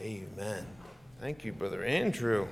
Amen. Thank you, Brother Andrew.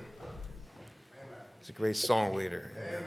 He's a great song leader. Amen.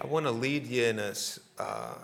I want to lead you in a uh,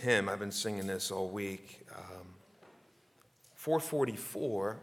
hymn. I've been singing this all week. Um, 444.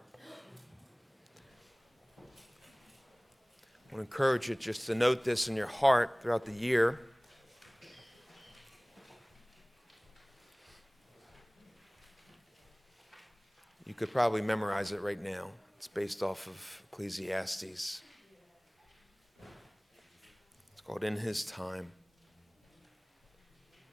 I want to encourage you just to note this in your heart throughout the year. You could probably memorize it right now. It's based off of Ecclesiastes. It's called In His Time.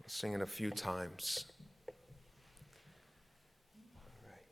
I'll sing it a few times. All right.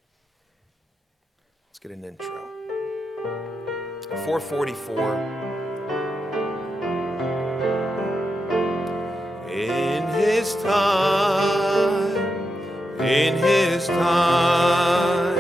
Let's get an intro. 444. In his time, in his time,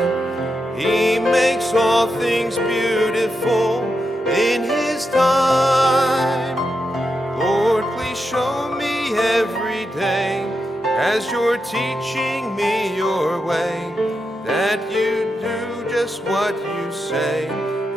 he makes all things beautiful. In his time, Lord, please show me every day as you're teaching me your way that you do just what you say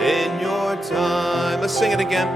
in your time. Let's sing it again.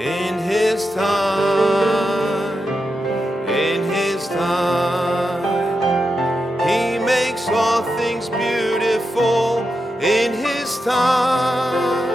In his time, in his time, he makes all things beautiful in his time.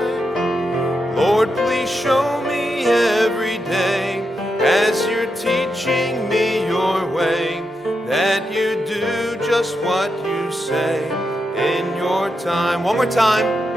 Lord, please show me every day as you're teaching me your way that you do just what you say in your time. One more time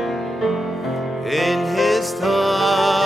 in his time,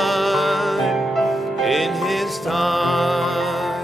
in his time.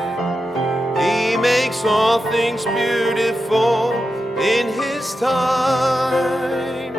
He makes all things beautiful in his time.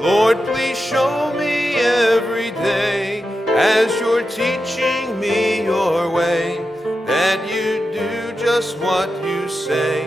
Lord, please show me every day as you're teaching me your way that you do just what you say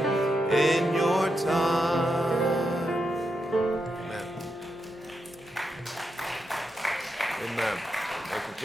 in your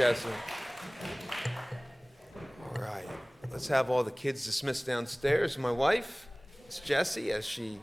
Jesse. All right, let's have all the kids dismissed downstairs. My wife, it's Jessie, as she,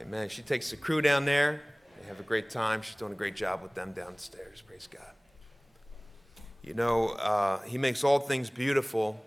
amen, she takes the crew down there. They have a great time. She's doing a great job with them downstairs. Praise God. You know, uh, He makes all things beautiful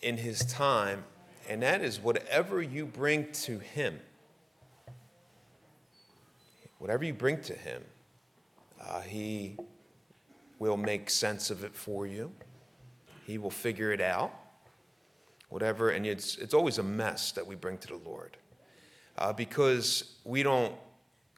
in His time, and that is whatever you bring to Him. Whatever you bring to Him, uh, He will make sense of it for you. He will figure it out. Whatever, and it's, it's always a mess that we bring to the Lord uh, because we don't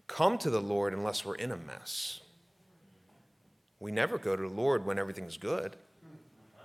come to the Lord unless we're in a mess. We never go to the Lord when everything's good.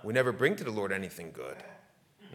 We never bring to the Lord anything good.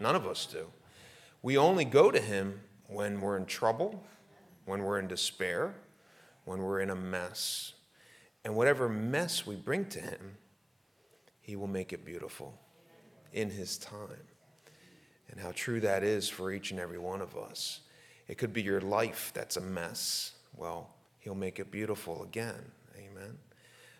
None of us do. We only go to Him when we're in trouble, when we're in despair, when we're in a mess. And whatever mess we bring to Him, He will make it beautiful in His time. And how true that is for each and every one of us. It could be your life that's a mess. Well, He'll make it beautiful again. Amen.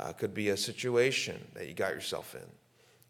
Uh, it could be a situation that you got yourself in.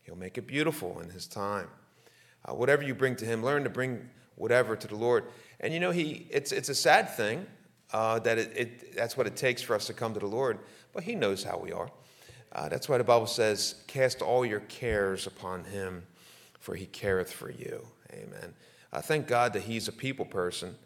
He'll make it beautiful in His time. Uh, whatever you bring to Him, learn to bring whatever to the Lord. And you know, He it's it's a sad thing uh, that it, it, that's what it takes for us to come to the Lord but He knows how we are. Uh, that's why the Bible says, Cast all your cares upon Him, for He careth for you. Amen. Uh, thank God that He's a people person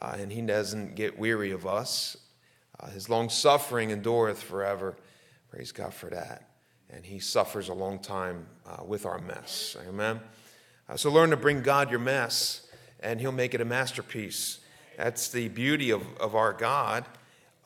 uh, and He doesn't get weary of us. Uh, his long suffering endureth forever. Praise God for that. And He suffers a long time uh, with our mess. Amen. Uh, so learn to bring God your mess, and He'll make it a masterpiece. That's the beauty of, of our God.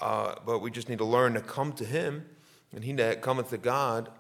Uh, but we just need to learn to come to Him, and He that cometh to God,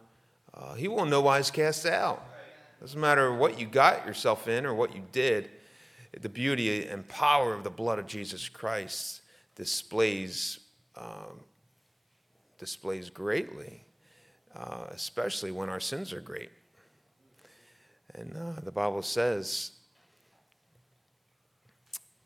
uh, He will no wise cast out. Doesn't matter what you got yourself in or what you did. The beauty and power of the blood of Jesus Christ displays um, displays greatly, uh, especially when our sins are great. And uh, the Bible says,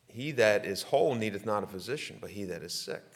"He that is whole needeth not a physician, but he that is sick."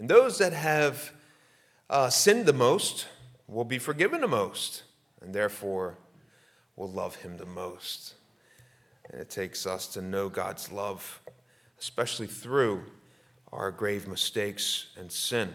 And those that have uh, sinned the most will be forgiven the most, and therefore will love him the most. And it takes us to know God's love, especially through our grave mistakes and sin.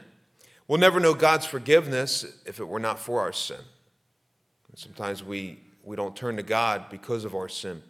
We'll never know God's forgiveness if it were not for our sin. Sometimes we, we don't turn to God because of our sin,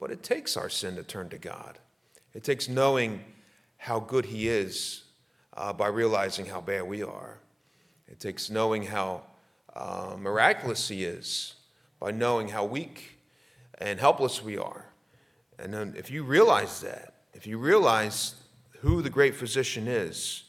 but it takes our sin to turn to God. It takes knowing how good He is uh, by realizing how bad we are. It takes knowing how uh, miraculous He is by knowing how weak and helpless we are. And then if you realize that, if you realize who the great physician is,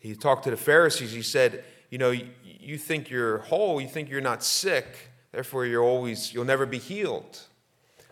he talked to the Pharisees. He said, You know, you, think you're whole, you think you're not sick, therefore you're always, you'll never be healed.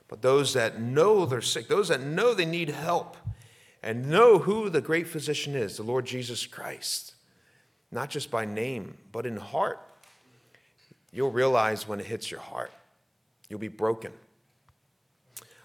But those that know they're sick, those that know they need help, and know who the great physician is, the Lord Jesus Christ, not just by name, but in heart, you'll realize when it hits your heart. You'll be broken.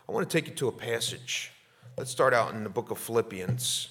I want to take you to a passage. Let's start out in the book of Philippians.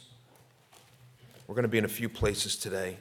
We're going to be in a few places today.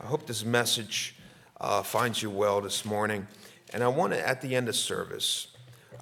I hope this message uh, finds you well this morning. And I want to, at the end of service,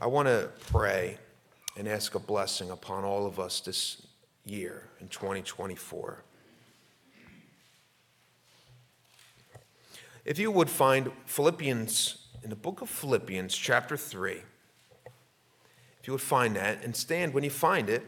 I want to pray and ask a blessing upon all of us this year in 2024. If you would find Philippians, in the book of Philippians, chapter 3, if you would find that and stand when you find it.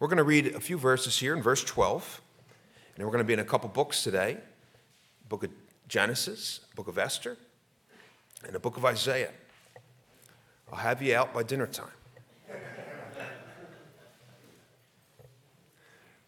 We're going to read a few verses here in verse 12, and we're going to be in a couple books today book of Genesis, book of Esther, and the book of Isaiah. I'll have you out by dinner time.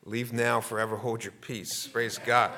Leave now, forever hold your peace. Praise God.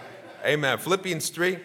Amen. Philippians 3,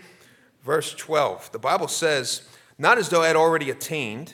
verse 12. The Bible says, Not as though I had already attained,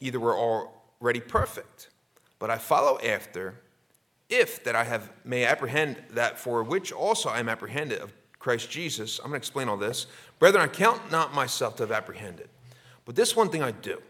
either were already perfect, but I follow after if that I have may apprehend that for which also I am apprehended of Christ Jesus. I'm going to explain all this. Brethren, I count not myself to have apprehended, but this one thing I do,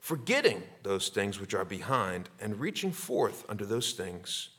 forgetting those things which are behind and reaching forth unto those things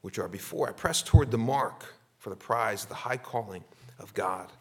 which are before. I press toward the mark for the prize of the high calling of God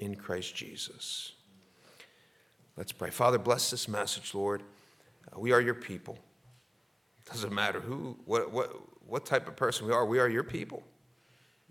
in Christ Jesus. Let's pray. Father, bless this message, Lord. Uh, we are your people. Doesn't matter who, what, what, what type of person we are, we are your people.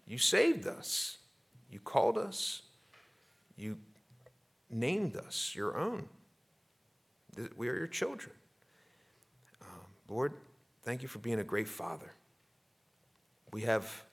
You saved us, you called us, you named us your own. We are your children. Um, Lord, thank you for being a great father. We have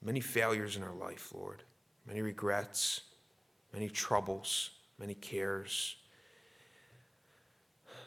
many failures in our life, Lord, many regrets, many troubles, many cares.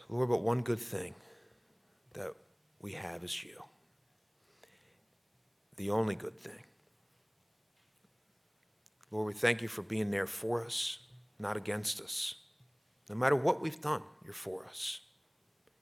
Lord, but one good thing that we have is you the only good thing. Lord, we thank you for being there for us, not against us. No matter what we've done, you're for us.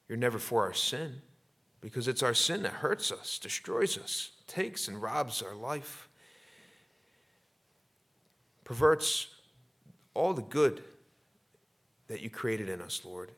You're never for our sin because it's our sin that hurts us, destroys us, takes and robs our life, perverts all the good that you created in us, Lord.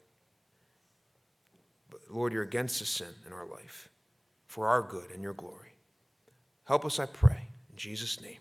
But Lord, you're against the sin in our life for our good and your glory. Help us, I pray. In Jesus' name,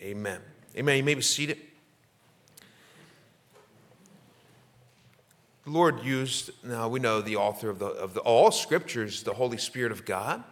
amen. Amen. You may be seated. The Lord used, now we know the author of, the, of the, all scriptures, the Holy Spirit of God,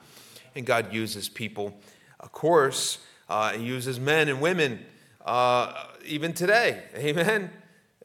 and God uses people, of course, uh, He uses men and women uh, even today, amen,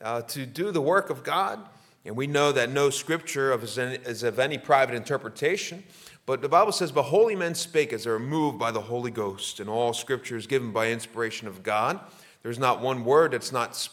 uh, to do the work of God. And we know that no scripture is of any private interpretation. But the Bible says, But holy men spake as they were moved by the Holy Ghost, and all scripture is given by inspiration of God. There's not one word that's not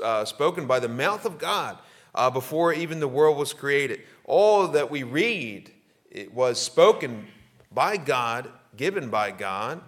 uh, spoken by the mouth of God uh, before even the world was created. All that we read it was spoken by God, given by God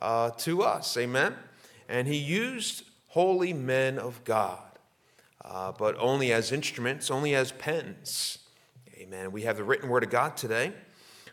uh, to us. Amen? And He used holy men of God, uh, but only as instruments, only as pens. Amen. We have the written word of God today.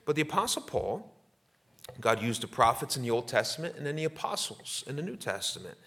But the Apostle Paul, God used the prophets in the Old Testament and then the apostles in the New Testament,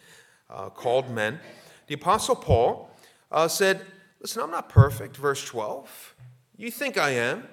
uh, called men. The Apostle Paul uh, said, Listen, I'm not perfect, verse 12. You think I am.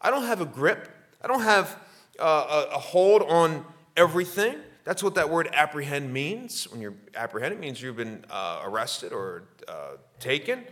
I don't have a grip. I don't have uh, a, a hold on everything. That's what that word apprehend means. When you're apprehended, it means you've been uh, arrested or uh, taken.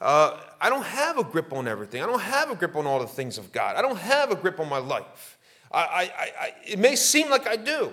Uh, I don't have a grip on everything. I don't have a grip on all the things of God. I don't have a grip on my life. I, I, I, it may seem like I do,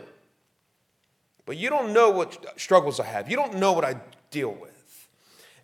but you don't know what struggles I have. You don't know what I deal with.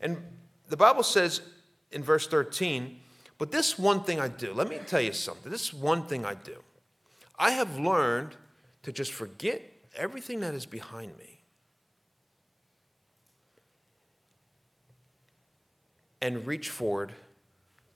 And the Bible says in verse 13, but this one thing I do, let me tell you something. This one thing I do. I have learned to just forget everything that is behind me and reach forward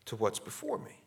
to what's before me.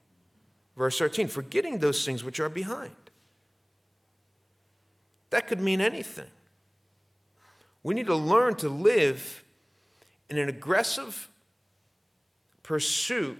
Verse 13, forgetting those things which are behind. That could mean anything. We need to learn to live in an aggressive pursuit.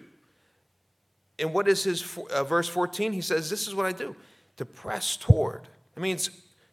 And what is his uh, verse 14? He says, This is what I do to press toward. It means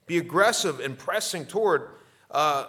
be aggressive and pressing toward, uh,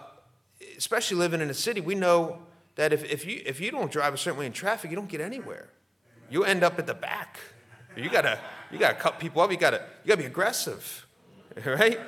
especially living in a city. We know that if, if, you, if you don't drive a certain way in traffic, you don't get anywhere. You end up at the back. You gotta, you gotta cut people up. You gotta, you gotta be aggressive, right?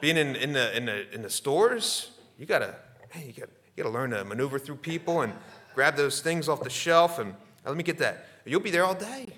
Being in, in, the, in, the, in the stores, you gotta, hey, you gotta, you gotta learn to maneuver through people and grab those things off the shelf and oh, let me get that. You'll be there all day,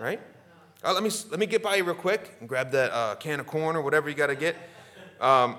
right? Uh, let, me, let me get by you real quick and grab that uh, can of corn or whatever you got to get. Um,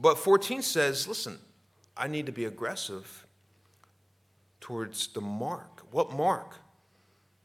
but 14 says, listen, I need to be aggressive towards the mark. What mark?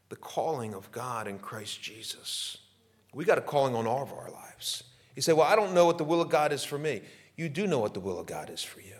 The calling of God in Christ Jesus. We got a calling on all of our lives. You say, Well, I don't know what the will of God is for me. You do know what the will of God is for you.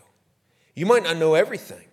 You might not know everything,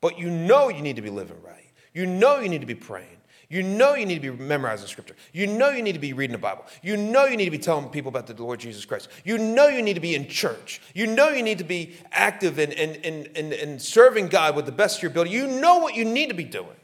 but you know you need to be living right. You know you need to be praying. You know you need to be memorizing scripture. You know you need to be reading the Bible. You know you need to be telling people about the Lord Jesus Christ. You know you need to be in church. You know you need to be active in, in, in, in, in serving God with the best of your ability. You know what you need to be doing.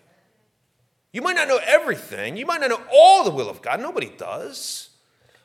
You might not know everything. You might not know all the will of God. Nobody does.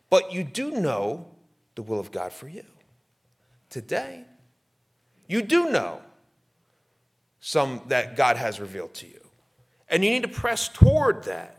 But you do know the will of God for you. Today, you do know some that God has revealed to you. And you need to press toward that.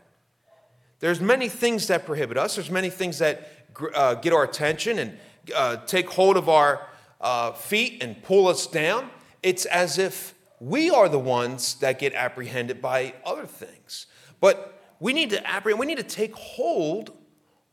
There's many things that prohibit us. There's many things that uh, get our attention and uh, take hold of our uh, feet and pull us down. It's as if we are the ones that get apprehended by other things. But we need to apprehend, we need to take hold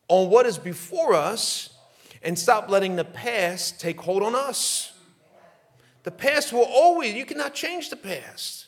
on what is before us and stop letting the past take hold on us. The past will always, you cannot change the past.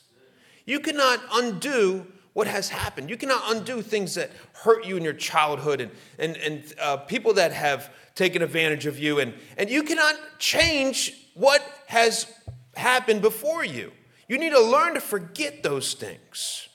You cannot undo what has happened. You cannot undo things that hurt you in your childhood and, and, and uh, people that have taken advantage of you. And, and you cannot change what has happened before you. You need to learn to forget those things.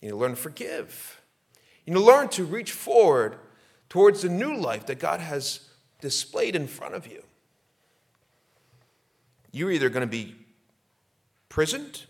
You need to learn to forgive. You need to learn to reach forward towards the new life that God has displayed in front of you. You're either going to be prisoned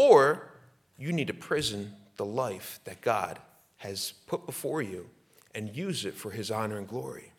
or you need to prison the life that God has put before you and use it for his honor and glory.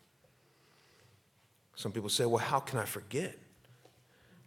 Some people say, well, how can I forget?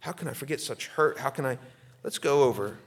How can I forget such hurt? How can I? Let's go over.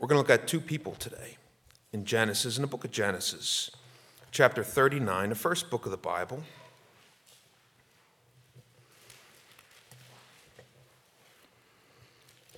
We're going to look at two people today in Genesis, in the book of Genesis, chapter 39, the first book of the Bible.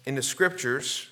In the scriptures,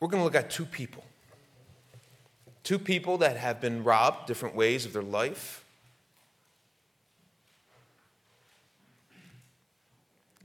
we're going to look at two people. Two people that have been robbed different ways of their life.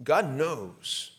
God knows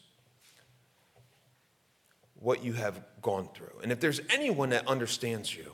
what you have gone through. And if there's anyone that understands you,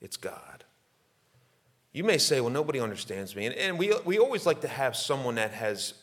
it's God. You may say, well, nobody understands me. And, and we, we always like to have someone that has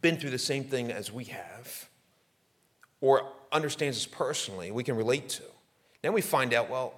been through the same thing as we have or understands us personally, we can relate to. Then we find out, well,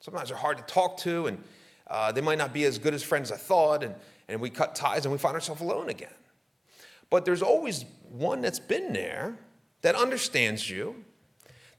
sometimes they're hard to talk to, and uh, they might not be as good as friends as I thought, and, and we cut ties and we find ourselves alone again. But there's always one that's been there that understands you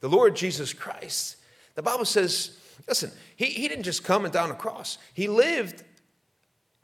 the Lord Jesus Christ. The Bible says, listen, he, he didn't just come and down a cross, He lived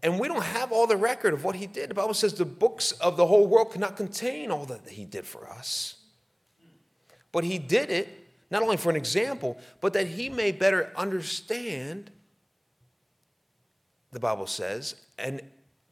and we don't have all the record of what he did. The Bible says the books of the whole world cannot contain all that he did for us. But he did it not only for an example, but that he may better understand, the Bible says, and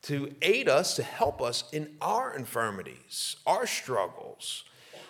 to aid us, to help us in our infirmities, our struggles,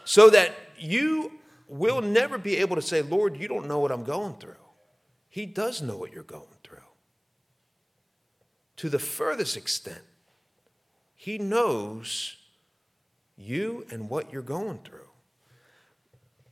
so that you will never be able to say, Lord, you don't know what I'm going through. He does know what you're going through. To the furthest extent, He knows you and what you're going through.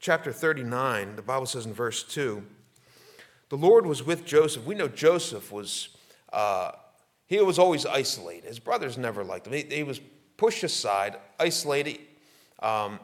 Chapter 39, the Bible says in verse 2 the Lord was with Joseph. We know Joseph was. Uh, he was always isolated. His brothers never liked him. He, he was pushed aside, isolated. Um,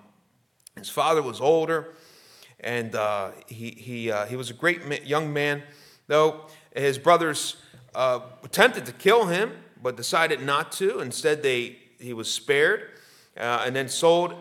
his father was older, and uh, he, he, uh, he was a great young man, though his brothers uh, attempted to kill him, but decided not to. Instead, they, he was spared uh, and then sold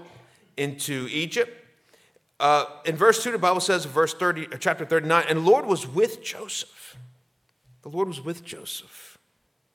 into Egypt. Uh, in verse 2, the Bible says, verse 30, uh, chapter 39, and the Lord was with Joseph. The Lord was with Joseph.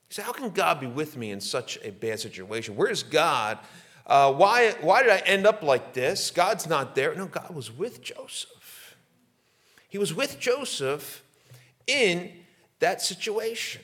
He said, how can God be with me in such a bad situation? Where's God? Uh, why, why did I end up like this? God's not there. No, God was with Joseph. He was with Joseph in that situation.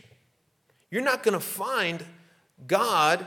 You're not going to find God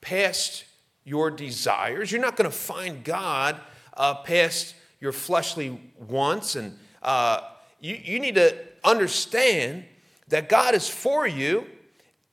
past your desires. You're not going to find God uh, past your fleshly wants. And uh, you, you need to understand that God is for you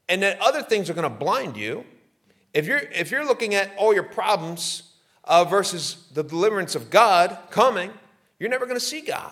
and that other things are going to blind you. If you're, if you're looking at all your problems uh, versus the deliverance of God coming, you're never going to see God.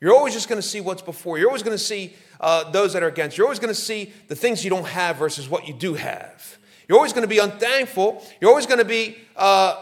You're always just going to see what's before. You're always going to see uh, those that are against. You're always going to see the things you don't have versus what you do have. You're always going to be unthankful. You're always going to be, uh,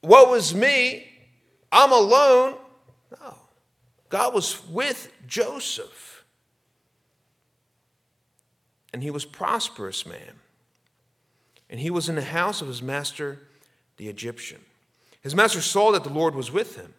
what was me? I'm alone. No. God was with Joseph and he was prosperous man. And he was in the house of his master, the Egyptian. His master saw that the Lord was with him,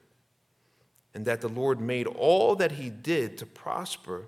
and that the Lord made all that he did to prosper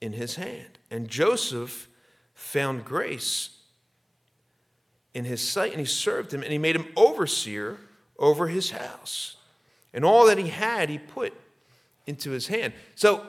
in his hand. And Joseph found grace in his sight, and he served him, and he made him overseer over his house. And all that he had, he put into his hand. So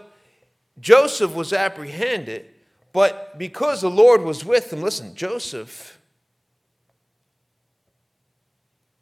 Joseph was apprehended but because the Lord was with him, listen, Joseph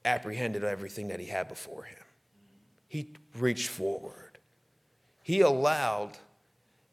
apprehended everything that he had before him. He reached forward. He allowed,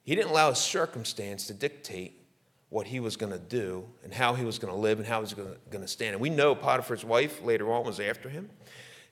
he didn't allow his circumstance to dictate what he was going to do and how he was going to live and how he was going to stand. And we know Potiphar's wife later on was after him.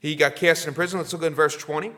He got cast in prison. Let's look at verse 20.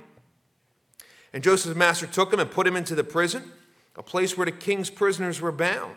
And Joseph's master took him and put him into the prison a place where the king's prisoners were bound.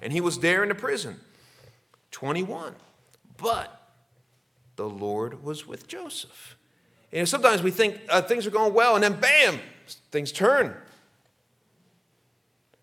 And he was there in the prison. 21. But the Lord was with Joseph. And sometimes we think uh, things are going well, and then bam, things turn.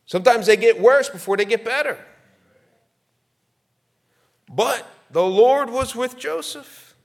Sometimes they get worse before they get better. But the Lord was with Joseph,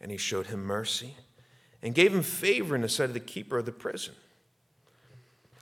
and he showed him mercy and gave him favor in the sight of the keeper of the prison.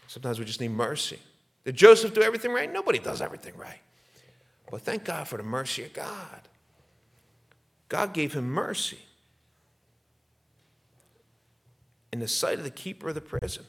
Sometimes we just need mercy. Did Joseph do everything right? Nobody does everything right. But thank God for the mercy of God. God gave him mercy in the sight of the keeper of the prison.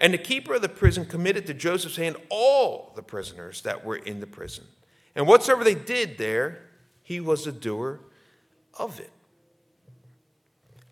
And the keeper of the prison committed to Joseph's hand all the prisoners that were in the prison. And whatsoever they did there, he was the doer of it.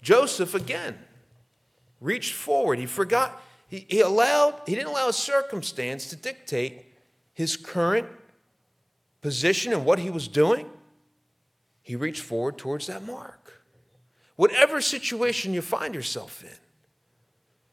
Joseph, again, reached forward. He forgot he, he allowed, he didn't allow circumstance to dictate his current position and what he was doing. He reached forward towards that mark. Whatever situation you find yourself in,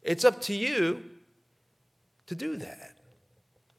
it's up to you to do that.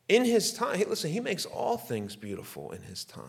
In his time, listen, he makes all things beautiful in his time.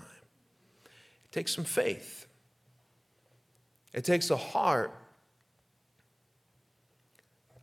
It takes some faith. It takes a heart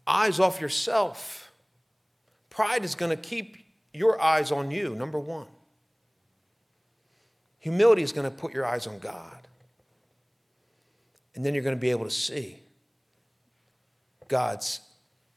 eyes off yourself. Pride is going to keep your eyes on you, number one. Humility is going to put your eyes on God. And then you're going to be able to see God's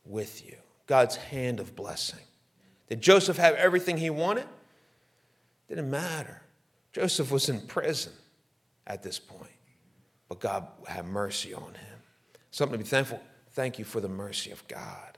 with you, God's hand of blessing. Did Joseph have everything he wanted? Didn't matter. Joseph was in prison at this point, but God had mercy on him. Something to be thankful Thank you for the mercy of God.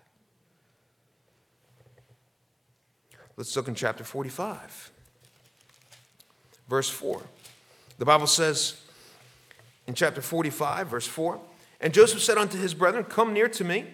Let's look in chapter 45, verse 4. The Bible says in chapter 45, verse 4 And Joseph said unto his brethren, Come near to me.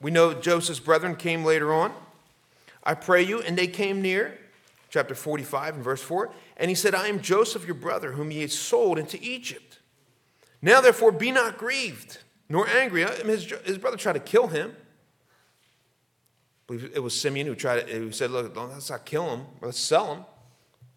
We know Joseph's brethren came later on. I pray you, and they came near. Chapter 45 and verse 4. And he said, I am Joseph, your brother, whom ye sold into Egypt. Now therefore be not grieved, nor angry. His, his brother tried to kill him. It was Simeon who tried who said, Look, let's not kill him, let's sell him,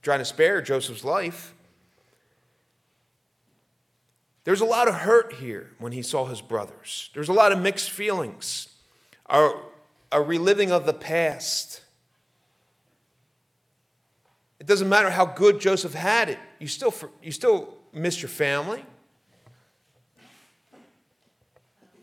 trying to spare Joseph's life. There's a lot of hurt here when he saw his brothers. There's a lot of mixed feelings, a, a reliving of the past. It doesn't matter how good Joseph had it, you still, you still miss your family.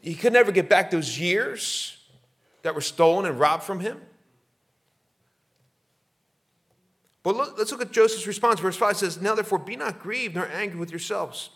He could never get back those years that were stolen and robbed from him. But look, let's look at Joseph's response. Verse 5 says, Now therefore be not grieved nor angry with yourselves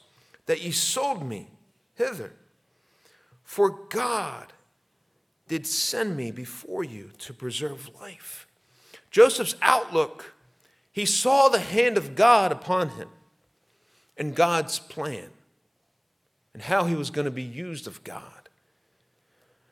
that ye sold me hither. For God did send me before you to preserve life. Joseph's outlook, he saw the hand of God upon him and God's plan and how he was going to be used of God.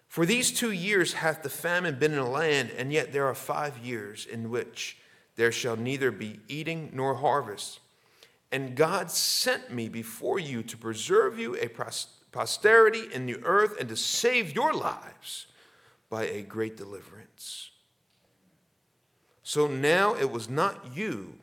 For these two years hath the famine been in the land, and yet there are five years in which there shall neither be eating nor harvest. And God sent me before you to preserve you a posterity in the earth and to save your lives by a great deliverance. So now it was not you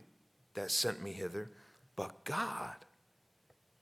that sent me hither, but God.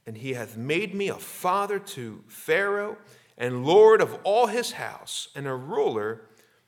And he hath made me a father to Pharaoh and Lord of all his house and a ruler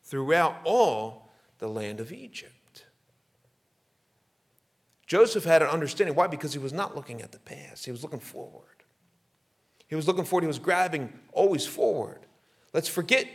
throughout all the land of Egypt. Joseph had an understanding. Why? Because he was not looking at the past, he was looking forward. He was looking forward, he was grabbing always forward. Let's forget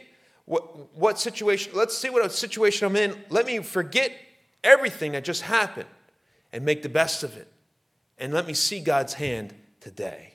what, what situation, let's see what situation I'm in. Let me forget everything that just happened and make the best of it. And let me see God's hand today.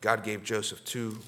God gave Joseph two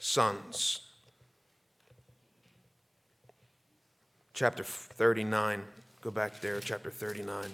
sons chapter 39. Go back there, chapter 39.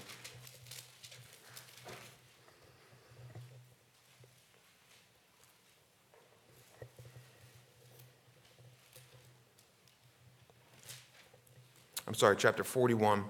I'm sorry, chapter 41.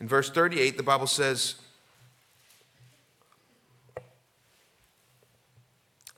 In verse 38, the Bible says,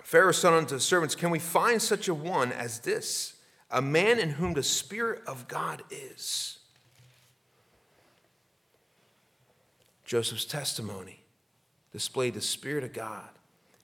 Pharaoh said unto the servants, Can we find such a one as this, a man in whom the Spirit of God is? Joseph's testimony displayed the Spirit of God.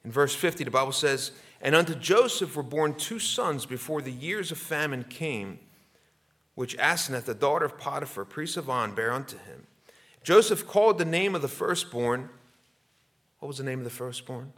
In verse 50, the Bible says, And unto Joseph were born two sons before the years of famine came, which Asenath, the daughter of Potiphar, priest of On, bare unto him. Joseph called the name of the firstborn, what was the name of the firstborn?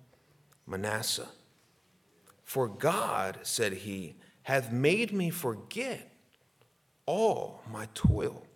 Manasseh. For God, said he, hath made me forget all my toil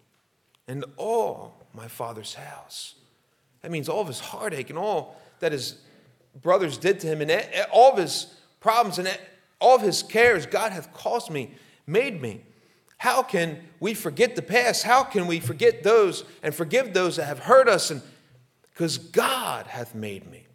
and all my father's house. That means all of his heartache and all that his brothers did to him and all of his problems and all of his cares, God hath caused me, made me. How can we forget the past? How can we forget those and forgive those that have hurt us? And because God hath made me.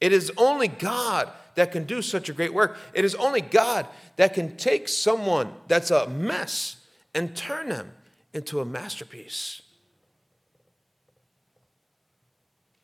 It is only God that can do such a great work. It is only God that can take someone that's a mess and turn them into a masterpiece.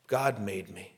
God made me.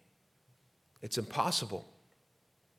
It's impossible.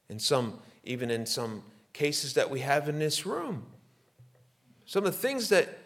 In some, even in some cases that we have in this room. Some of the things that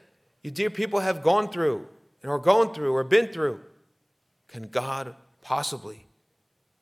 you dear people have gone through and are going through or been through. Can God possibly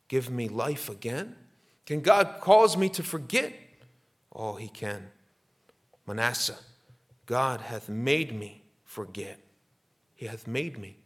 give me life again? Can God cause me to forget? Oh, he can. Manasseh, God hath made me forget. He hath made me.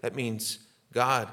That means God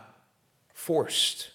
forced.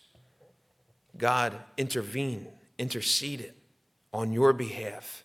God intervened, interceded on your behalf,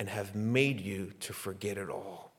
and have made you to forget it all.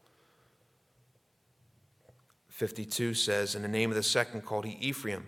52 says, In the name of the second called he Ephraim,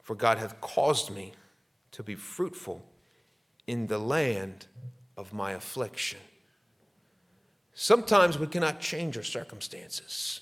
For God hath caused me to be fruitful in the land of my affliction. Sometimes we cannot change our circumstances.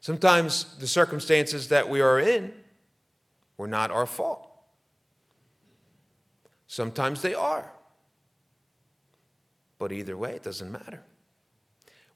Sometimes the circumstances that we are in were not our fault. Sometimes they are. But either way, it doesn't matter.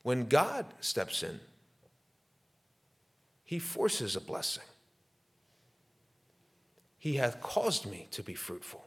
When God steps in, He forces a blessing. He hath caused me to be fruitful.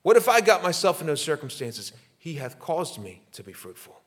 What if I got myself in those circumstances? He hath caused me to be fruitful.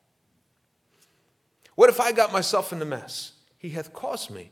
What if I got myself in the mess? He hath caused me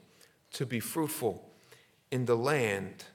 to be fruitful in the land,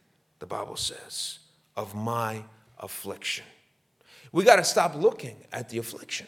the Bible says, of my affliction. We got to stop looking at the affliction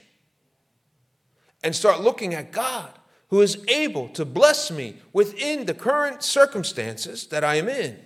and start looking at God who is able to bless me within the current circumstances that I am in.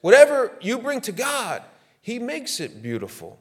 Whatever you bring to God, He makes it beautiful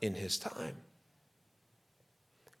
in His time.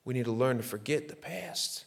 We need to learn to forget the past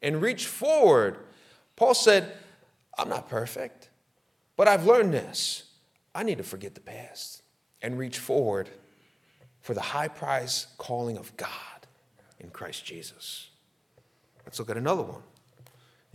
and reach forward. Paul said, I'm not perfect, but I've learned this. I need to forget the past and reach forward for the high prize calling of God in Christ Jesus. Let's look at another one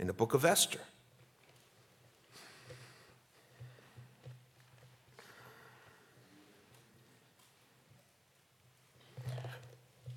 in the book of Esther.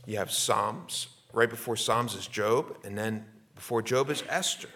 You have Psalms. Right before Psalms is Job, and then before Job is Esther.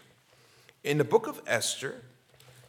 In the book of Esther,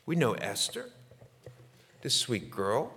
we know Esther, this sweet girl.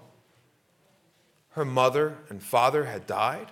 Her mother and father had died.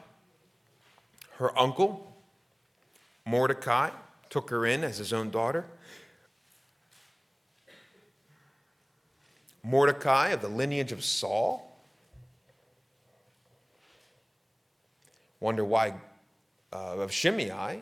Her uncle, Mordecai, took her in as his own daughter. Mordecai of the lineage of Saul. Wonder why, uh, of Shimei,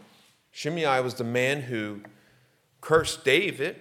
Shimei was the man who cursed David,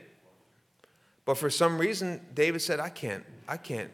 but for some reason David said, I can't, I can't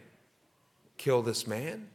kill this man.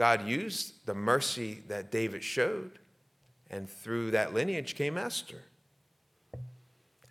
God used the mercy that David showed, and through that lineage came Esther.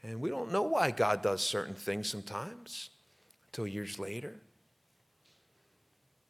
And we don't know why God does certain things sometimes until years later.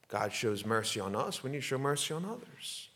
God shows mercy on us, we need to show mercy on others.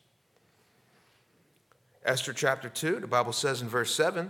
Esther chapter 2, the Bible says in verse 7,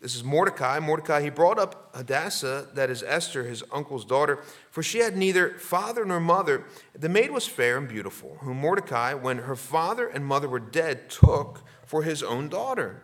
this is Mordecai. Mordecai, he brought up Hadassah, that is Esther, his uncle's daughter, for she had neither father nor mother. The maid was fair and beautiful, whom Mordecai, when her father and mother were dead, took for his own daughter.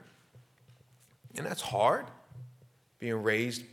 And that's hard, being raised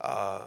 uh,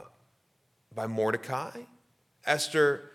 by Mordecai. Esther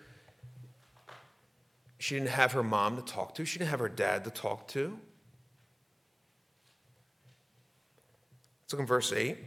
she didn't have her mom to talk to, she didn't have her dad to talk to. Let's look in verse 8.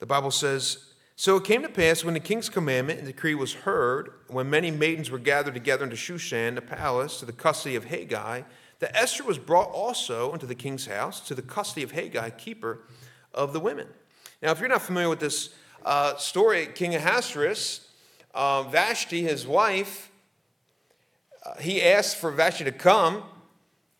The Bible says, So it came to pass when the king's commandment and decree was heard, when many maidens were gathered together into Shushan, the palace, to the custody of Hegai, that Esther was brought also into the king's house, to the custody of Hegai, keeper of the women. Now, if you're not familiar with this uh, story, King Ahasuerus, uh, Vashti, his wife, uh, he asked for Vashti to come.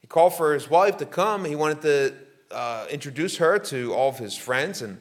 He called for his wife to come. He wanted to uh, introduce her to all of his friends, and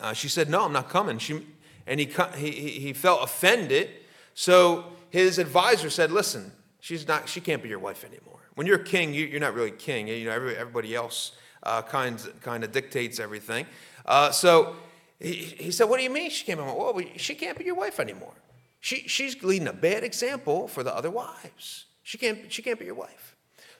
uh, she said, "No, I'm not coming." She, and he, he, he felt offended. So his advisor said, "Listen, she's not. She can't be your wife anymore. When you're king, you, are not really king. You know, everybody else uh, kind kind of dictates everything." Uh, so he, he said, "What do you mean she can't be? Well, she can't be your wife anymore." She, she's leading a bad example for the other wives. She can't, she can't be your wife.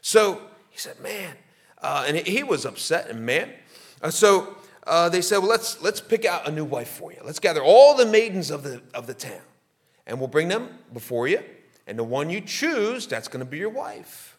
So he said, man, uh, and he was upset and mad. Uh, so uh, they said, well, let's, let's pick out a new wife for you. Let's gather all the maidens of the, of the town, and we'll bring them before you. And the one you choose, that's going to be your wife.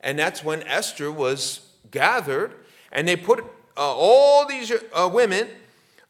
And that's when Esther was gathered, and they put uh, all these uh, women,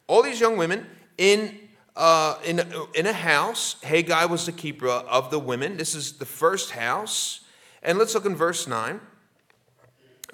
all these young women, in uh, in, in a house. Hegai was the keeper of the women. This is the first house. And let's look in verse 9.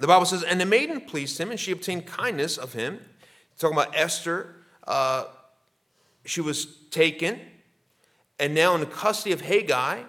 The Bible says, And the maiden pleased him, and she obtained kindness of him. Talking about Esther, uh, she was taken and now in the custody of Hegai.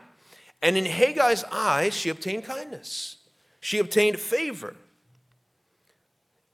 And in Hegai's eyes, she obtained kindness. She obtained favor.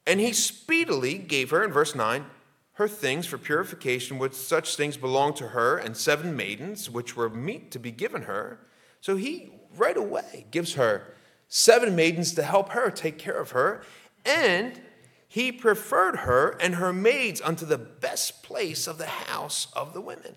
And he speedily gave her, in verse 9, her things for purification, which such things belonged to her, and seven maidens, which were meet to be given her. So he right away gives her seven maidens to help her take care of her. And he preferred her and her maids unto the best place of the house of the women.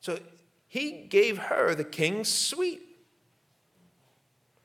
So he gave her the king's suite.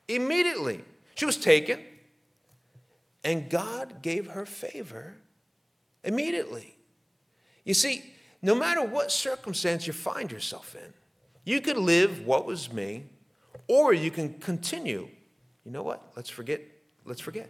Immediately, she was taken, and God gave her favor immediately. You see, no matter what circumstance you find yourself in, you could live what was me, or you can continue. You know what? Let's forget. Let's forget.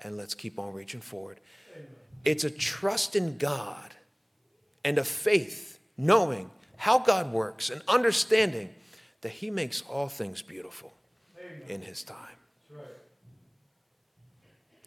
And let's keep on reaching forward. It's a trust in God and a faith, knowing how God works and understanding that He makes all things beautiful in His time.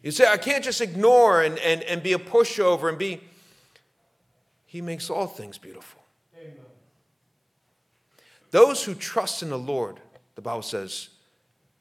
You say, I can't just ignore and, and, and be a pushover and be he makes all things beautiful. Those who trust in the Lord, the Bible says,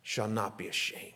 shall not be ashamed.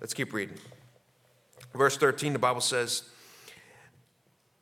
Let's keep reading. Verse 13, the Bible says,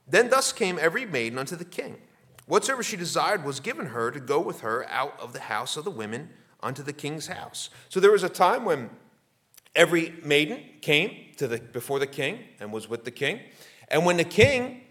Then thus came every maiden unto the king. Whatsoever she desired was given her to go with her out of the house of the women unto the king's house. So there was a time when Every maiden came to the, before the king and was with the king. And when the king,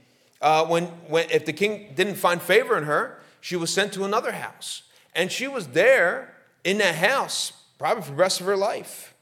uh, when, when, if the king didn't find favor in her, she was sent to another house. And she was there in that house probably for the rest of her life.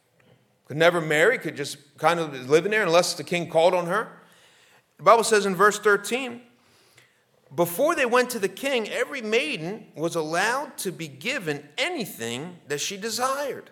Could never marry, could just kind of live in there unless the king called on her. The Bible says in verse 13, before they went to the king, every maiden was allowed to be given anything that she desired.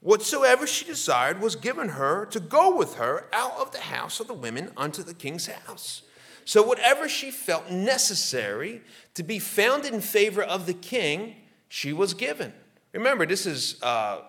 Whatsoever she desired was given her to go with her out of the house of the women unto the king's house. So, whatever she felt necessary to be found in favor of the king, she was given. Remember, this is uh,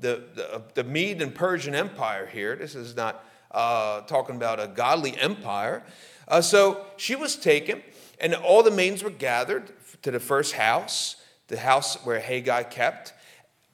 the, the, uh, the Mede and Persian Empire here. This is not uh, talking about a godly empire. Uh, so, she was taken, and all the maidens were gathered to the first house, the house where Hegai kept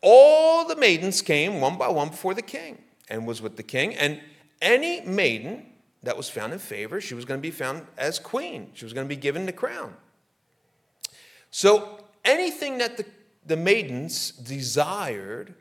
all the maidens came one by one before the king and was with the king. And any maiden that was found in favor, she was going to be found as queen. She was going to be given the crown. So anything that the, the maidens desired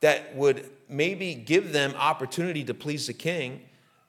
that would maybe give them opportunity to please the king,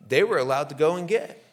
they were allowed to go and get.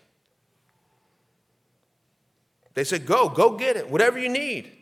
They said, Go, go get it, whatever you need.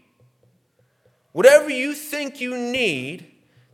Whatever you think you need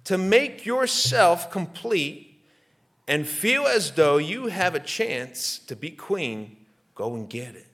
to make yourself complete and feel as though you have a chance to be queen, go and get it.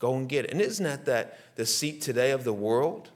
Go and get it. And isn't that, that the seat today of the world?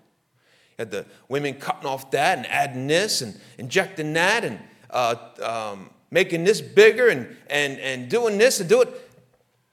Had the women cutting off that and adding this and injecting that and uh, um, making this bigger and, and, and doing this and do it.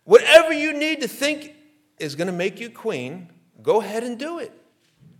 Whatever you need to think is going to make you queen, go ahead and do it.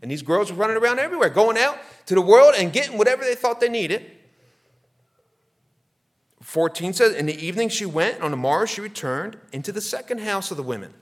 And these girls were running around everywhere, going out to the world and getting whatever they thought they needed. 14 says, In the evening she went, and on the morrow she returned into the second house of the women,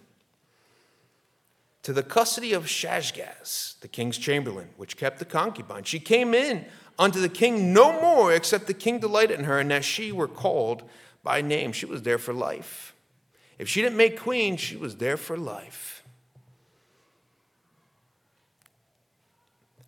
to the custody of Shaashgaz, the king's chamberlain, which kept the concubine. She came in unto the king no more, except the king delighted in her, and that she were called by name. She was there for life. If she didn't make queen, she was there for life.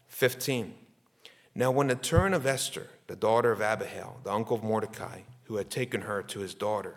15. Now, when the turn of Esther, the daughter of Abihail, the uncle of Mordecai, who had taken her to his daughter,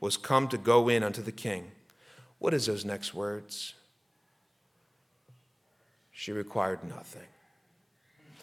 was come to go in unto the king, what is those next words? She required nothing.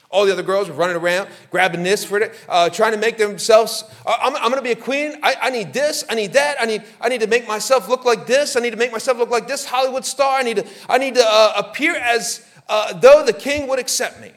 All the other girls were running around, grabbing this for it, uh, trying to make themselves. Uh, I'm, I'm going to be a queen. I, I, need this. I need that. I need. I need to make myself look like this. I need to make myself look like this Hollywood star. I need to. I need to uh, appear as uh, though the king would accept me.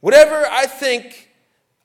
Whatever I think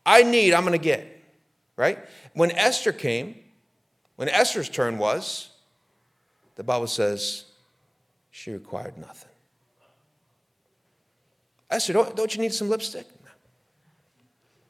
I need, I'm going to get. Right? When Esther came, when Esther's turn was, the Bible says she required nothing. Esther, don't, don't you need some lipstick?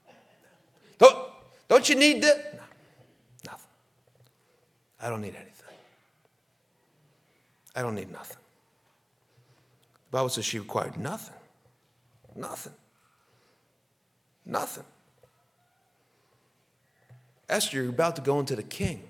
No. Don't, don't you need this? No, nothing. I don't need anything. I don't need nothing. The Bible says she required nothing. Nothing. Nothing. Esther, you're about to go into the king.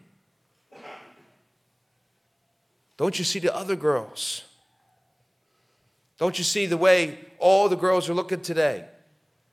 Don't you see the other girls? Don't you see the way all the girls are looking today?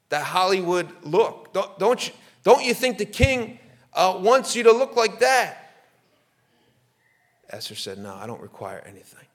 That Hollywood look. Don't, don't, you, don't you think the king uh, wants you to look like that? Esther said, No, I don't require anything.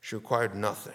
She required nothing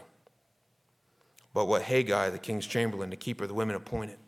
but what Hegai, the king's chamberlain, the keeper of the women, appointed.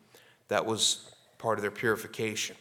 That was part of their purification.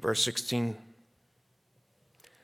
Verse 16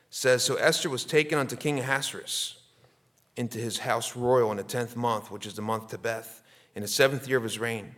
says So Esther was taken unto King Ahasuerus into his house royal in the tenth month, which is the month Tebeth, in the seventh year of his reign.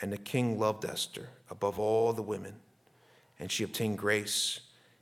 And the king loved Esther above all the women, and she obtained grace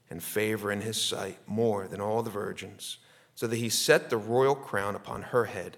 and favor in his sight more than all the virgins, so that he set the royal crown upon her head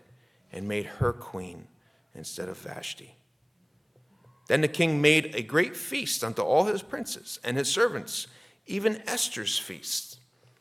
and made her queen instead of Vashti. Then the king made a great feast unto all his princes and his servants, even Esther's feast.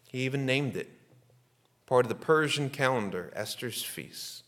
He even named it, part of the Persian calendar, Esther's feast.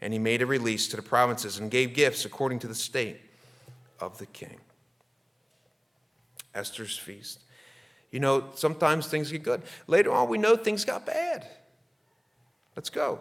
And he made a release to the provinces and gave gifts according to the state of the king. Esther's feast. You know, sometimes things get good. Later on, we know things got bad. Let's go.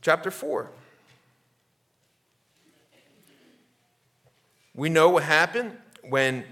Chapter 4. We know what happened when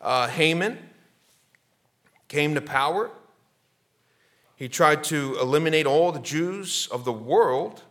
uh, Haman came to power. He tried to eliminate all the Jews of the world.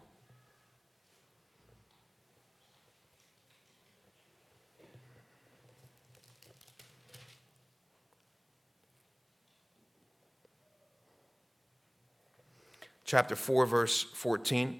chapter 4, verse 14.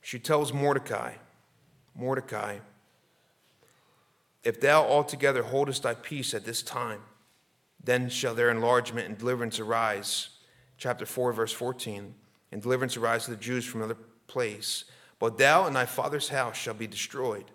She tells Mordecai, Mordecai, if thou altogether holdest thy peace at this time, then shall their enlargement and deliverance arise. Chapter 4, verse 14. And deliverance arise to the Jews from another place. But thou and thy father's house shall be destroyed.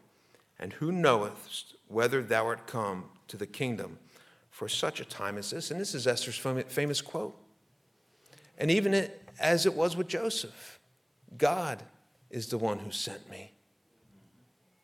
And who knoweth whether thou art come to the kingdom for such a time as this? And this is Esther's famous quote. And even as it was with Joseph, God is the one who sent me.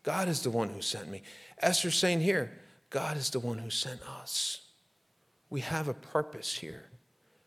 God is the one who sent me. Esther's saying here, God is the one who sent us. We have a purpose here,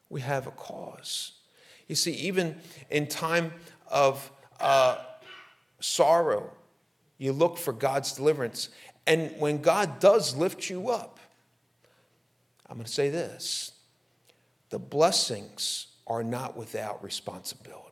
we have a cause. You see, even in time of uh, sorrow, you look for God's deliverance. And when God does lift you up, I'm going to say this the blessings are not without responsibility.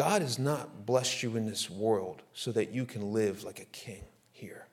God has not blessed you in this world so that you can live like a king here.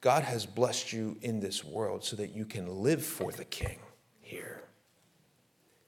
God has blessed you in this world so that you can live for the king here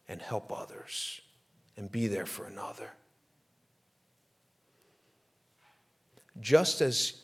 and help others and be there for another. Just as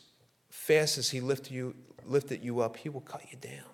fast as he lifted you, lifted you up, he will cut you down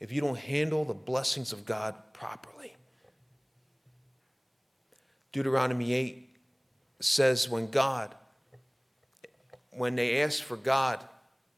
if you don't handle the blessings of God properly. Deuteronomy 8 says when God, when they asked for God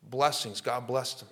blessings, God blessed them.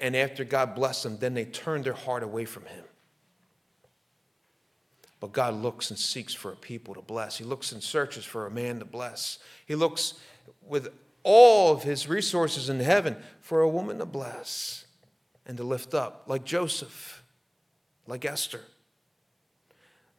And after God blessed them, then they turned their heart away from Him. But God looks and seeks for a people to bless. He looks and searches for a man to bless. He looks with all of his resources in heaven for a woman to bless and to lift up, like Joseph, like Esther.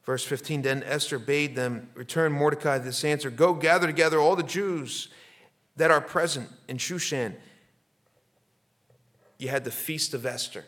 Verse 15 Then Esther bade them return Mordecai this answer Go gather together all the Jews that are present in Shushan. You had the feast of Esther,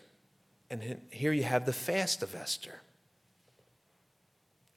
and here you have the fast of Esther.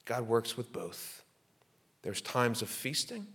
God works with both. There's times of feasting,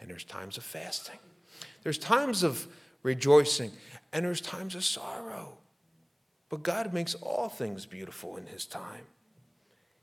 and there's times of fasting. There's times of rejoicing, and there's times of sorrow. But God makes all things beautiful in his time.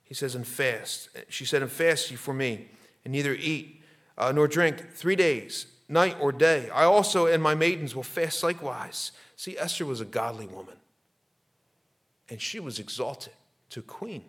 He says, and fast. She said, and fast ye for me, and neither eat uh, nor drink three days, night or day. I also and my maidens will fast likewise. See, Esther was a godly woman, and she was exalted to queen.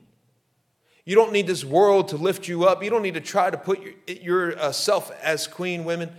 You don't need this world to lift you up. You don't need to try to put your, yourself uh, as queen, women.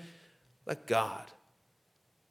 Let God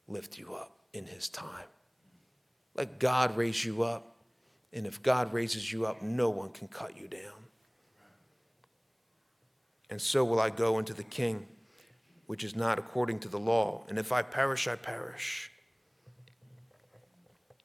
lift you up in his time. Let God raise you up And if God raises you up, no one can cut you down. And so will I go unto the king, which is not according to the law. And if I perish, I perish.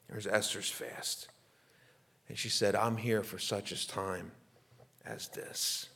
There's Esther's fast. And she said, I'm here for such a time as this.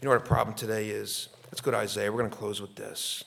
You know what our problem today is? Let's go to Isaiah. We're going to close with this.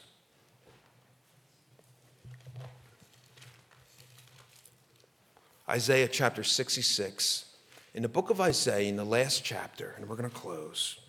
Isaiah chapter 66. In the book of Isaiah, in the last chapter, and we're going to close.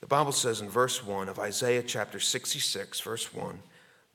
The Bible says in verse 1 of Isaiah chapter 66, verse 1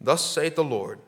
Thus saith the Lord,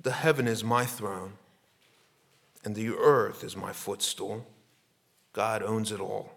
The heaven is my throne, and the earth is my footstool. God owns it all.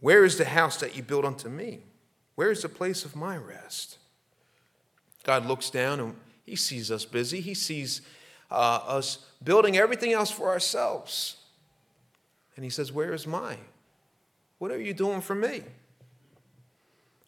Where is the house that you built unto me? Where is the place of my rest? God looks down and he sees us busy. He sees uh, us building everything else for ourselves. And he says, Where is mine? What are you doing for me?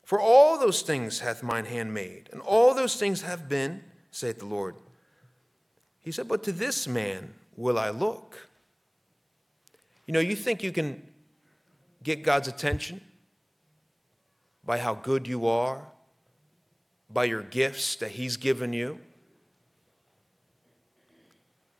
For all those things hath mine hand made, and all those things have been, saith the Lord. He said, But to this man will I look you know, you think you can get God's attention by how good you are, by your gifts that He's given you,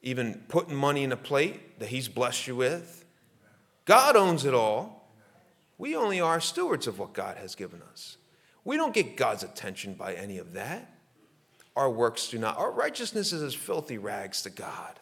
even putting money in a plate that He's blessed you with. God owns it all. We only are stewards of what God has given us. We don't get God's attention by any of that. Our works do not. Our righteousness is as filthy rags to God.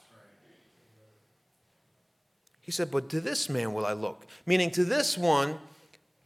He said, But to this man will I look. Meaning, to this one,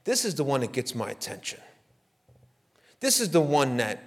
this is the one that gets my attention. This is the one that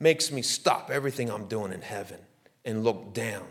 makes me stop everything I'm doing in heaven and look down,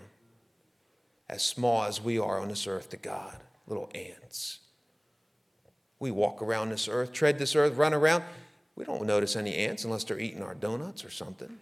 as small as we are on this earth to God, little ants. We walk around this earth, tread this earth, run around. We don't notice any ants unless they're eating our donuts or something.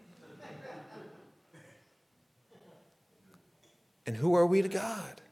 And who are we to God?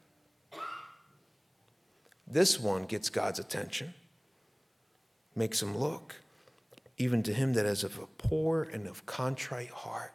This one gets God's attention, makes him look, even to him that is of a poor and of contrite heart.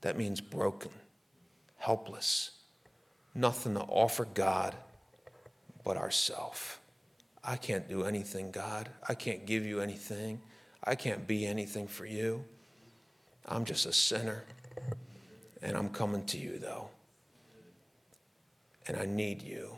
That means broken, helpless, nothing to offer God but ourself. I can't do anything, God. I can't give you anything. I can't be anything for you. I'm just a sinner. And I'm coming to you, though. And I need you.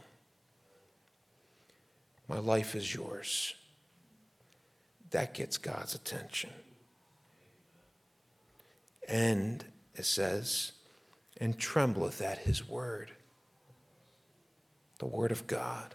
My life is yours. That gets God's attention. And it says, and trembleth at his word, the word of God.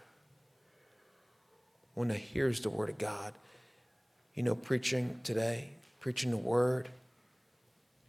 When I hears the word of God, you know, preaching today, preaching the word,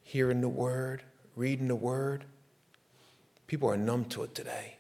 hearing the word, reading the word, people are numb to it today.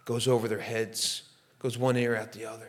It goes over their heads goes one ear out the other.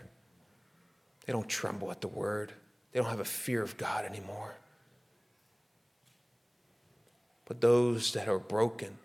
They don't tremble at the word, they don't have a fear of God anymore. But those that are broken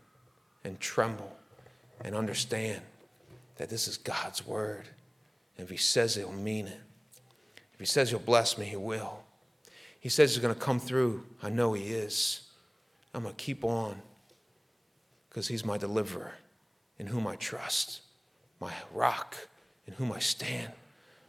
and tremble and understand that this is God's word, and if He says He'll mean it. If He says He'll bless me, He will. He says He's going to come through. I know He is. I'm going to keep on because He's my deliverer in whom I trust, my rock in whom I stand,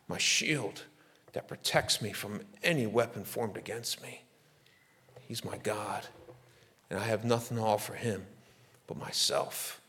my shield that protects me from any weapon formed against me. He's my God, and I have nothing to offer him but myself.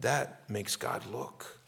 That makes God look.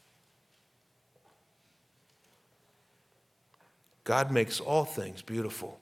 God makes all things beautiful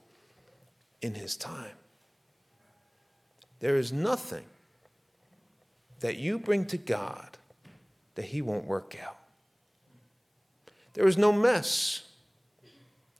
in his time. There is nothing that you bring to God that He won't work out. There is no mess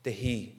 that He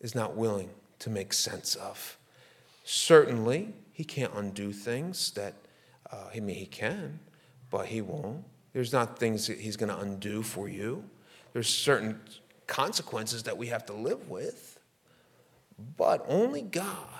is not willing to make sense of. Certainly, He can't undo things that, uh, I mean, He can, but He won't. There's not things that He's going to undo for you. There's certain consequences that we have to live with, but only God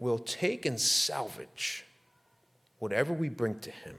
will take and salvage whatever we bring to Him,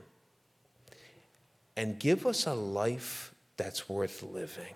and give us a life that's worth living.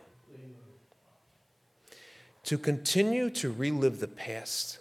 To continue to relive the past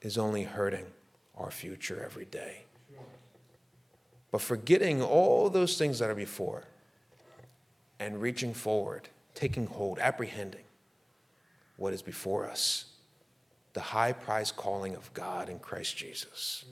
is only hurting our future every day. But forgetting all those things that are before and reaching forward, taking hold, apprehending what is before us the high prize calling of God in Christ Jesus.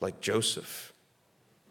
Like Joseph,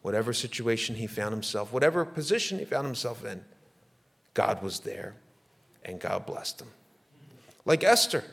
whatever situation he found himself, whatever position he found himself in, God was there and God blessed him. Like Esther.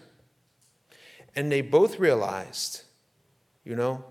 And they both realized, you know,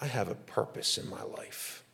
I have a purpose in my life.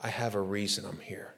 I have a reason I'm here.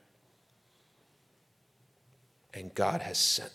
And God has sent.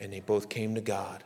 And they both came to God,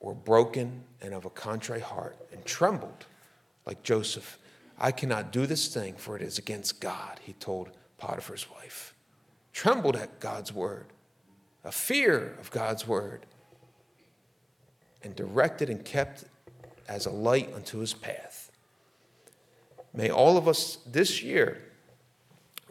were broken and of a contrite heart, and trembled like Joseph. I cannot do this thing, for it is against God, he told Potiphar's wife. Trembled at God's word, a fear of God's word, and directed and kept as a light unto his path. May all of us this year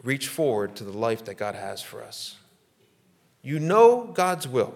reach forward to the life that God has for us. You know God's will.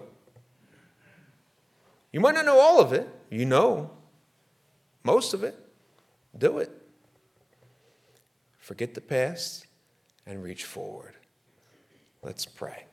You might not know all of it, you know most of it. Do it. Forget the past and reach forward. Let's pray.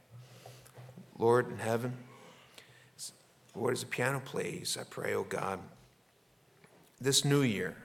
Lord in heaven, Lord, as the piano plays, I pray, oh God, this new year,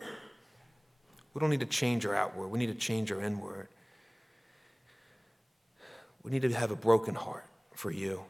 we don't need to change our outward, we need to change our inward. We need to have a broken heart for you.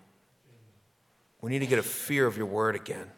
We need to get a fear of your word again.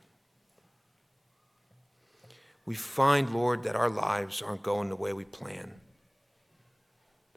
We find, Lord, that our lives aren't going the way we plan.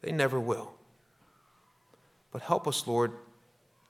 They never will. But help us, Lord,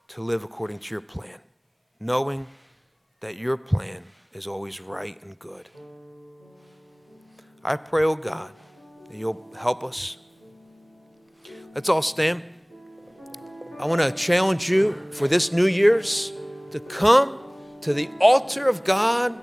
to live according to your plan, knowing that your plan is always right and good. I pray, oh God, that you'll help us. Let's all stand. I want to challenge you for this New Year's to come to the altar of God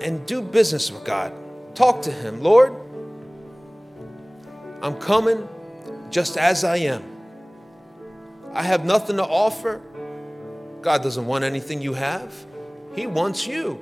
and do business with God. Talk to Him. Lord, I'm coming just as I am. I have nothing to offer. God doesn't want anything you have, He wants you.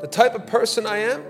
The type of person I am,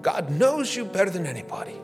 God knows you better than anybody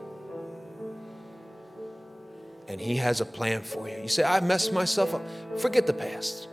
and He has a plan for you. You say, I messed myself up. Forget the past.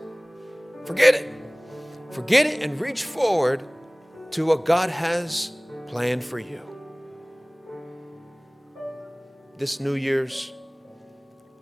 Forget it. Forget it and reach forward to what God has planned for you. This New Year's,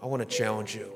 I want to challenge you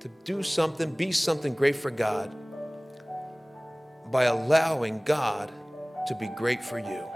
to do something, be something great for God by allowing God to be great for you.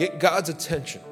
Get God's attention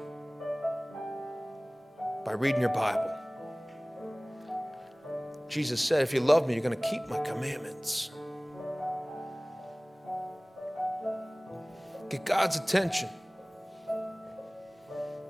by reading your Bible. Jesus said, If you love me, you're going to keep my commandments. Get God's attention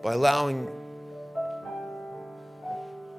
by allowing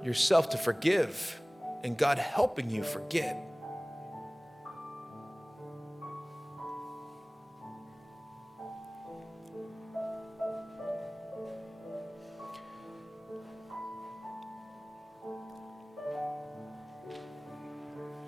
yourself to forgive and God helping you forget.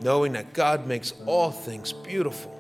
Knowing that God makes all things beautiful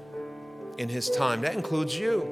in His time. That includes you.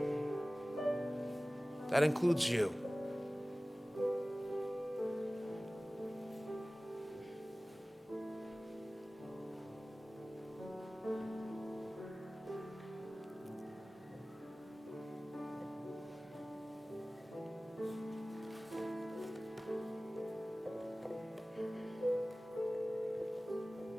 That includes you.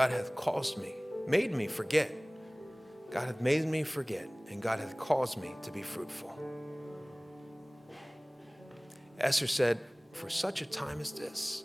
God hath caused me, made me forget. God hath made me forget, and God hath caused me to be fruitful. Esther said, For such a time as this,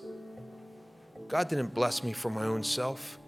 God didn't bless me for my own self.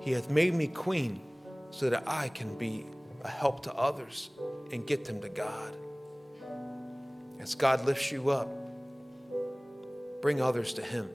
He hath made me queen so that I can be a help to others and get them to God. As God lifts you up, bring others to Him.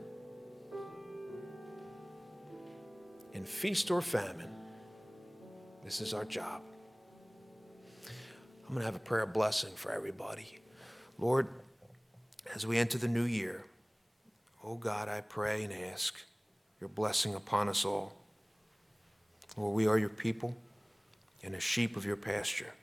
In feast or famine, this is our job. I'm going to have a prayer of blessing for everybody. Lord, as we enter the new year, oh God, I pray and ask your blessing upon us all. Lord, we are your people and a sheep of your pasture.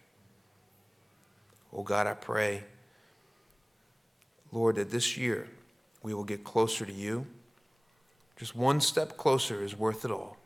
Oh God, I pray, Lord, that this year we will get closer to you. Just one step closer is worth it all.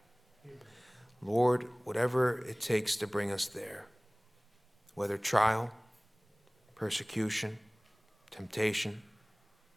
Lord, whatever it takes to bring us there, whether trial, persecution, temptation,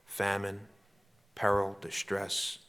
famine, peril, distress,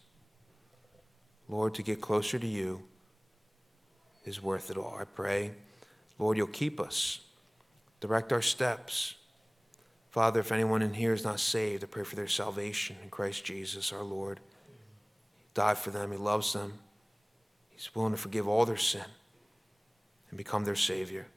Lord, to get closer to you is worth it all. I pray, Lord, you'll keep us, direct our steps. Father, if anyone in here is not saved, I pray for their salvation in Christ Jesus, our Lord. He died for them, He loves them. He's willing to forgive all their sin and become their Savior,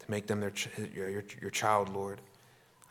to make them their, your, your, your child, Lord.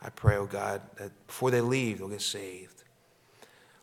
I pray, oh God, that before they leave, they'll get saved.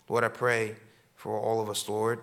Lord, I pray for all of us, Lord.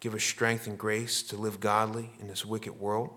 Give us strength and grace to live godly in this wicked world.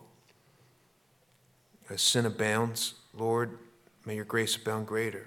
As sin abounds, Lord, may your grace abound greater.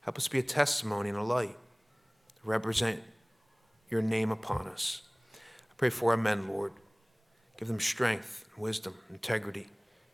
Help us be a testimony and a light to represent your name upon us pray for our men, Lord. Give them strength, wisdom, integrity.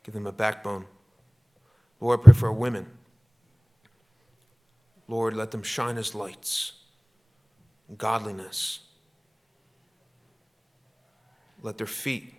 Give them a backbone. Lord, I pray for our women. Lord, let them shine as lights, godliness. Let their feet,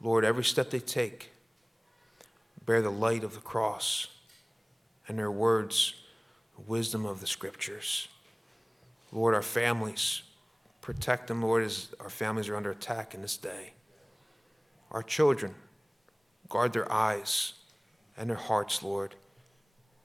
Lord, every step they take, bear the light of the cross and their words, the wisdom of the scriptures. Lord, our families, Protect them, Lord, as our families are under attack in this day. Our children, guard their eyes and their hearts, Lord,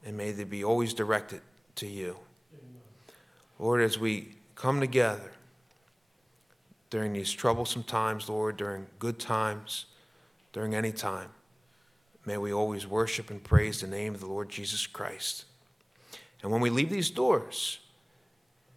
and may they be always directed to you. Lord, as we come together during these troublesome times, Lord, during good times, during any time, may we always worship and praise the name of the Lord Jesus Christ. And when we leave these doors,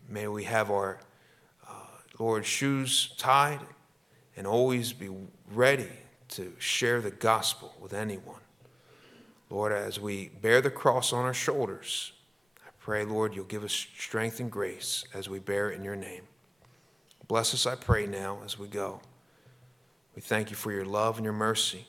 may we have our Lord, shoes tied and always be ready to share the gospel with anyone. Lord, as we bear the cross on our shoulders, I pray, Lord, you'll give us strength and grace as we bear it in your name. Bless us, I pray, now as we go. We thank you for your love and your mercy.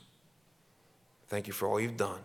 Thank you for all you've done.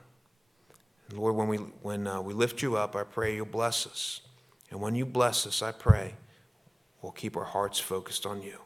And Lord, when we, when, uh, we lift you up, I pray you'll bless us. And when you bless us, I pray We'll keep our hearts focused on you.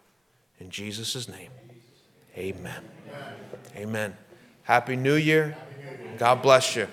In Jesus' name, amen. Amen. amen. Happy, New Happy New Year. God bless you.